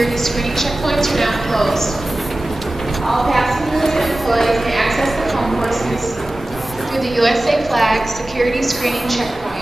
security screening checkpoints are now closed. All passengers and employees may access the concourses through the USA Flag Security Screening Checkpoint.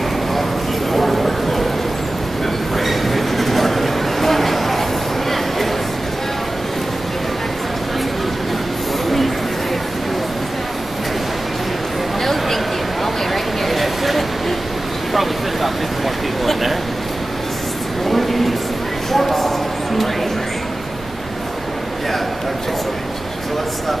Okay, so, let's stop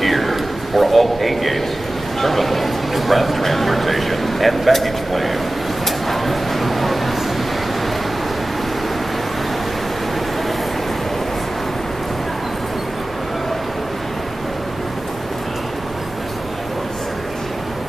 here for all A gates, terminal, ground transportation, and baggage claim.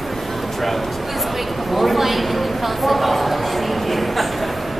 Just wait for the whole flight and then tell us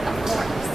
Of course.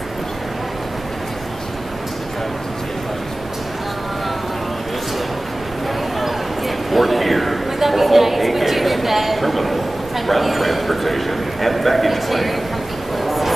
Board here Would for that be all nice? A Put you in your gates, bed. terminal, Tuck ground transportation, and baggage claim. you're comfy clothes.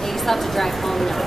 Yeah, you still have to drive home now.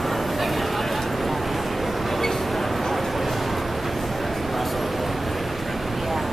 Yeah.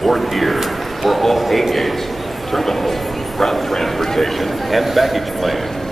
Board here for all A gates, terminal, ground transportation, and baggage claim.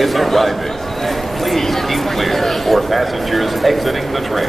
Is arriving. Please keep clear for passengers exiting the train.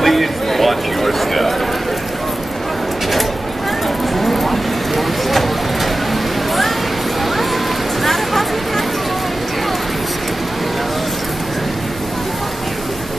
Please watch your step.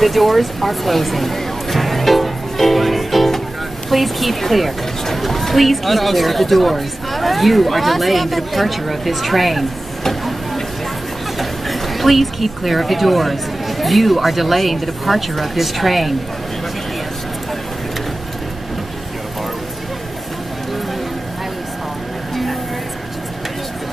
The doors are closing. Please keep clear. Please keep clear of the doors. You are delaying the departure of this train. Please keep clear of the doors. You are delaying the departure of this train.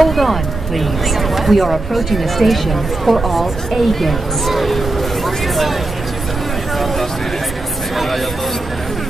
Hold on, please. We are approaching the station for all A gates.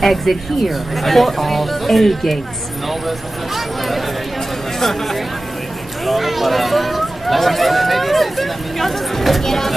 Exit here for all A gates.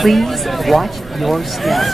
Please watch your step.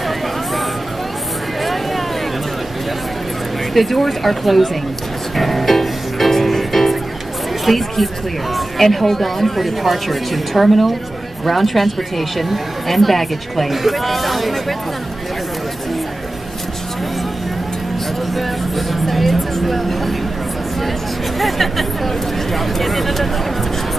The doors are closing. Please keep clear and hold on for departure to terminal, ground transportation, and baggage claim.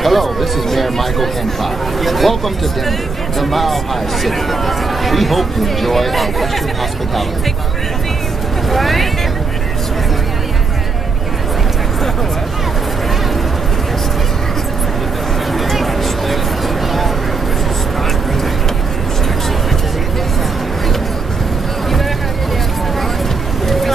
Hello, this is Mayor Michael Hancock. Welcome to Denver, the Mile High City. We hope you enjoy our Western hospitality.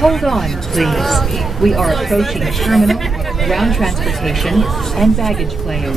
Hold on, please. We are approaching terminal, ground transportation, and baggage claim.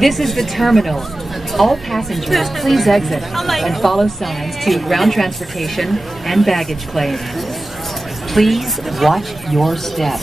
This is the terminal. All passengers, please exit and follow signs to ground transportation and baggage claim. Please watch your step.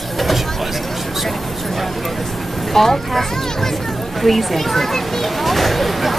All passengers, please exit.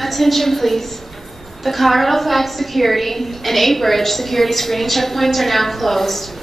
Attention please. The Colorado Flag Security and A Bridge security screening checkpoints are now closed.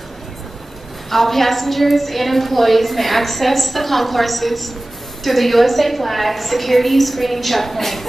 All passengers and employees may access the concourses through the USA Flag Security Screening Checkpoint.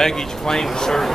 Baggage claim service.